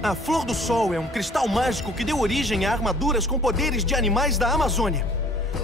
A Flor do Sol é um cristal mágico que deu origem a armaduras com poderes de animais da Amazônia.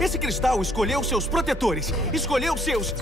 Esse cristal escolheu seus protetores, escolheu seus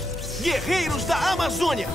guerreiros da Amazônia.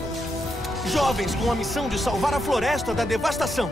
Jovens com a missão de salvar a floresta da devastação.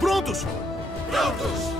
Prontos? Prontos!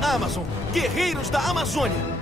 Amazon, guerreiros da Amazônia.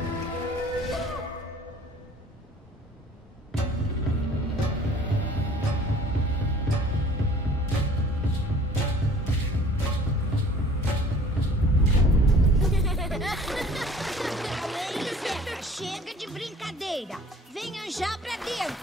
Chega de brincadeira. Venham já pra dentro.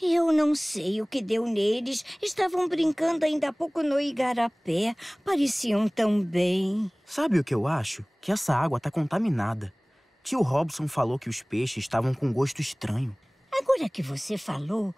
Eu não sei o que deu neles. Estavam brincando ainda há pouco no igarapé. Pareciam tão bem. Sabe o que eu acho? Que essa água tá contaminada. Tio Robson falou que os peixes estavam com gosto estranho. Agora que você falou,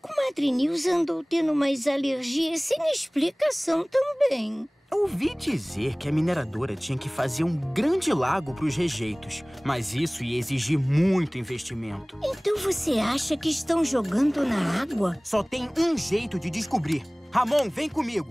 Comadre Nilza andou tendo umas alergias sem explicação também. Ouvi dizer que a mineradora tinha que fazer um grande lago para os rejeitos, mas isso ia exigir muito investimento. Então você acha que estão jogando na água? Só tem um jeito de descobrir. Ramon, vem comigo.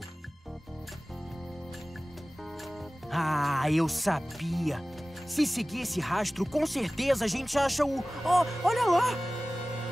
Ah, eu sabia. Se seguir esse rastro, com certeza a gente acha o... Oh, olha lá!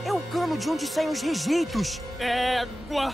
É o cano de onde saem os rejeitos. Égua!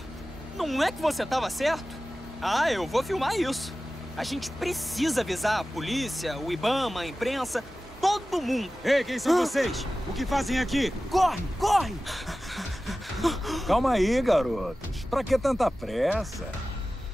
Não é que você estava certo? Ah, eu vou filmar isso. A gente precisa avisar a polícia, o Ibama, a imprensa, todo mundo. Ei, quem são ah. vocês? O que fazem aqui? Corre, corre! Calma aí, garotos. Pra que tanta pressa?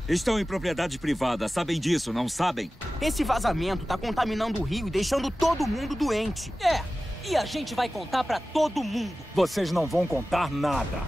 Estão em propriedade privada, sabem disso, não sabem? Esse vazamento tá contaminando o rio e deixando todo mundo doente. É, e a gente vai contar pra todo mundo. Vocês não vão contar nada.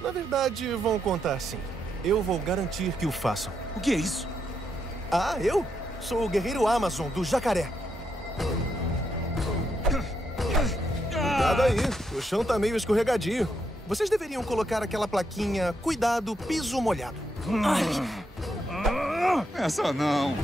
Na verdade, vão contar sim. Eu vou garantir que o façam. O que é isso? Ah, eu? Sou o guerreiro Amazon, do Jacaré. Cuidado aí, o chão tá meio escorregadio. Vocês deveriam colocar aquela plaquinha Cuidado, piso molhado. Essa não.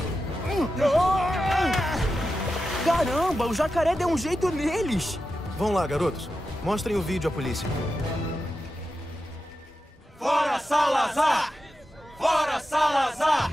Caramba, o jacaré deu um jeito neles. Vão lá, garotos. Mostrem o vídeo à polícia. Fora Salazar! Fora Salazar!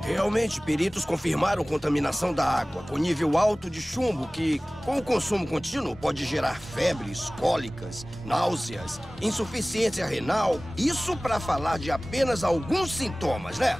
Realmente, peritos confirmaram contaminação da água com nível alto de chumbo que, com o consumo contínuo, pode gerar febres, cólicas, náuseas, insuficiência renal. Isso para falar de apenas alguns sintomas, né?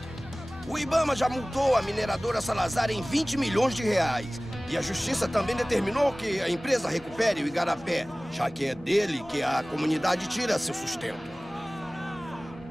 O Ibama já multou a mineradora Salazar em 20 milhões de reais. E a justiça também determinou que a empresa recupere o igarapé, já que é dele que a comunidade tira seu sustento.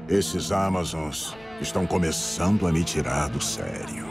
Esses Amazons estão começando a me tirar do sério.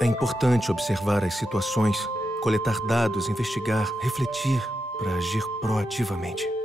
É importante observar as situações, coletar dados, investigar, refletir para agir proativamente.